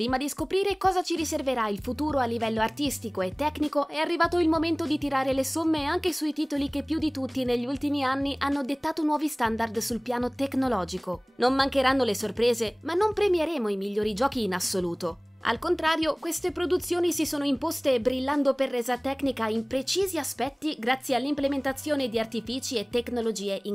prima di scoprire cosa ci riserverà il futuro a livello artistico e tecnico, è arrivato il momento di tirare le somme anche sui titoli che più di tutti negli ultimi anni hanno dettato nuovi standard sul piano tecnologico. Non mancheranno le sorprese, ma non premieremo i migliori giochi in assoluto. Al contrario, queste produzioni si sono imposte brillando per resa tecnica in precisi aspetti grazie all'implementazione di artifici e tecnologie in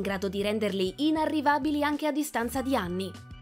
grado di renderli inarrivabili anche a distanza di anni.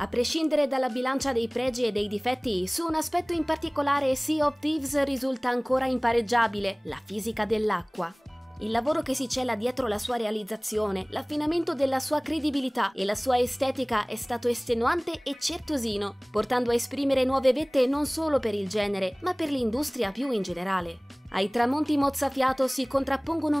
A prescindere dalla bilancia dei pregi e dei difetti, su un aspetto in particolare Sea of Thieves risulta ancora impareggiabile, la fisica dell'acqua. Il lavoro che si cela dietro la sua realizzazione, l'affinamento della sua credibilità e la sua estetica è stato estenuante e certosino, portando a esprimere nuove vette non solo per il genere, ma per l'industria più in generale. Ai tramonti mozzafiato si contrappongono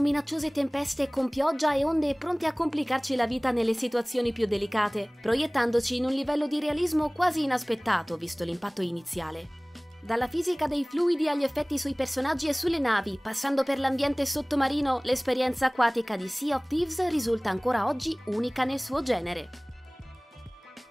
minacciose tempeste con pioggia e onde pronte a complicarci la vita nelle situazioni più delicate, proiettandoci in un livello di realismo quasi inaspettato visto l'impatto iniziale. Dalla fisica dei fluidi agli effetti sui personaggi e sulle navi, passando per l'ambiente sottomarino, l'esperienza acquatica di Sea of Thieves risulta ancora oggi unica nel suo genere.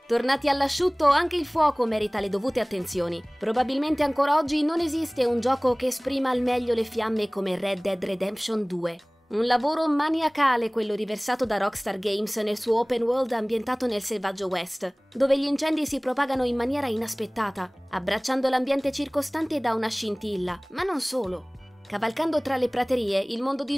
Tornati all'asciutto, anche il fuoco merita le dovute attenzioni. Probabilmente ancora oggi non esiste un gioco che esprima al meglio le fiamme come Red Dead Redemption 2. Un lavoro maniacale quello riversato da Rockstar Games nel suo open world ambientato nel selvaggio West, dove gli incendi si propagano in maniera inaspettata, abbracciando l'ambiente circostante da una scintilla, ma non solo. Cavalcando tra le praterie, il mondo di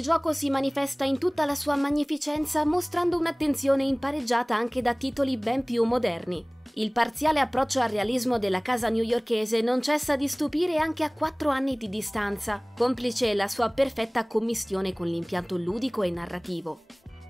gioco si manifesta in tutta la sua magnificenza mostrando un'attenzione impareggiata anche da titoli ben più moderni. Il parziale approccio al realismo della casa newyorkese non cessa di stupire anche a quattro anni di distanza, complice la sua perfetta commistione con l'impianto ludico e narrativo.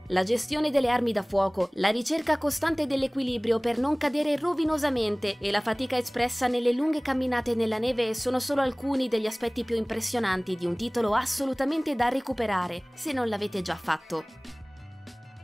La gestione delle armi da fuoco, la ricerca costante dell'equilibrio per non cadere rovinosamente e la fatica espressa nelle lunghe camminate nella neve sono solo alcuni degli aspetti più impressionanti di un titolo assolutamente da recuperare, se non l'avete già fatto.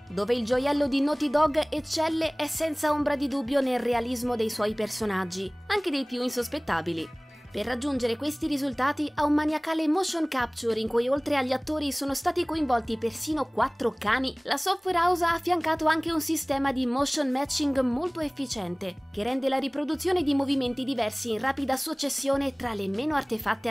Dove il gioiello di Naughty Dog eccelle è senza ombra di dubbio nel realismo dei suoi personaggi, anche dei più insospettabili. Per raggiungere questi risultati ha un maniacale motion capture in cui oltre agli attori sono stati coinvolti persino quattro cani, la software house ha affiancato anche un sistema di motion matching molto efficiente, che rende la riproduzione di movimenti diversi in rapida successione tra le meno artefatte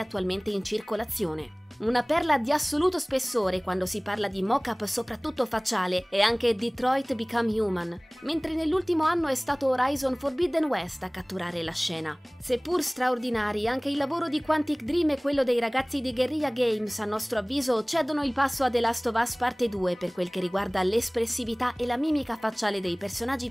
attualmente in circolazione. Una perla di assoluto spessore quando si parla di mock-up soprattutto facciale è anche Detroit Become Human, mentre nell'ultimo anno è stato Horizon Forbidden West a catturare la scena. Seppur straordinari, anche il lavoro di Quantic Dream e quello dei ragazzi di Guerrilla Games, a nostro avviso, cedono il passo a The Last of Us Parte 2 per quel che riguarda l'espressività e la mimica facciale dei personaggi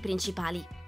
principali.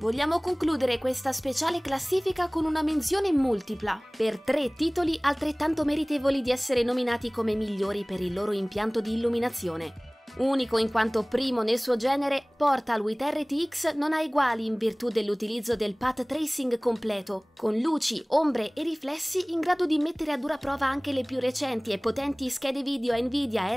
Vogliamo concludere questa speciale classifica con una menzione multipla per tre titoli altrettanto meritevoli di essere nominati come migliori per il loro impianto di illuminazione. Unico in quanto primo nel suo genere, Portal with RTX non ha uguali in virtù dell'utilizzo del path tracing completo, con luci, ombre e riflessi in grado di mettere a dura prova anche le più recenti e potenti schede video Nvidia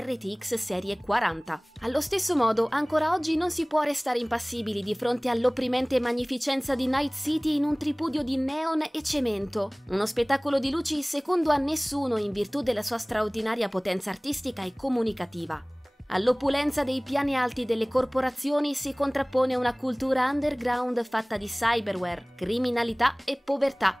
RTX serie 40. Allo stesso modo, ancora oggi non si può restare impassibili di fronte all'opprimente magnificenza di Night City in un tripudio di neon e cemento, uno spettacolo di luci secondo a nessuno in virtù della sua straordinaria potenza artistica e comunicativa. All'opulenza dei piani alti delle corporazioni si contrappone una cultura underground fatta di cyberware, criminalità e povertà.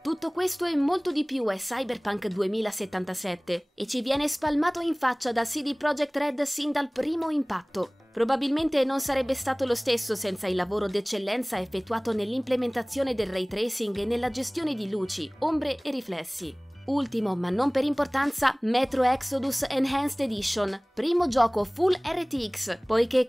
Tutto questo e molto di più è Cyberpunk 2077 e ci viene spalmato in faccia da CD Projekt Red sin dal primo impatto. Probabilmente non sarebbe stato lo stesso senza il lavoro d'eccellenza effettuato nell'implementazione del ray tracing e nella gestione di luci, ombre e riflessi. Ultimo, ma non per importanza, Metro Exodus Enhanced Edition, primo gioco full RTX, poiché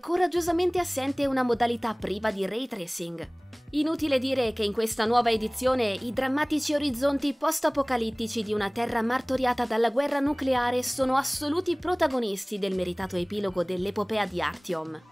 coraggiosamente assente una modalità priva di ray tracing. Inutile dire che in questa nuova edizione i drammatici orizzonti post-apocalittici di una terra martoriata dalla guerra nucleare sono assoluti protagonisti del meritato epilogo dell'epopea di Artyom.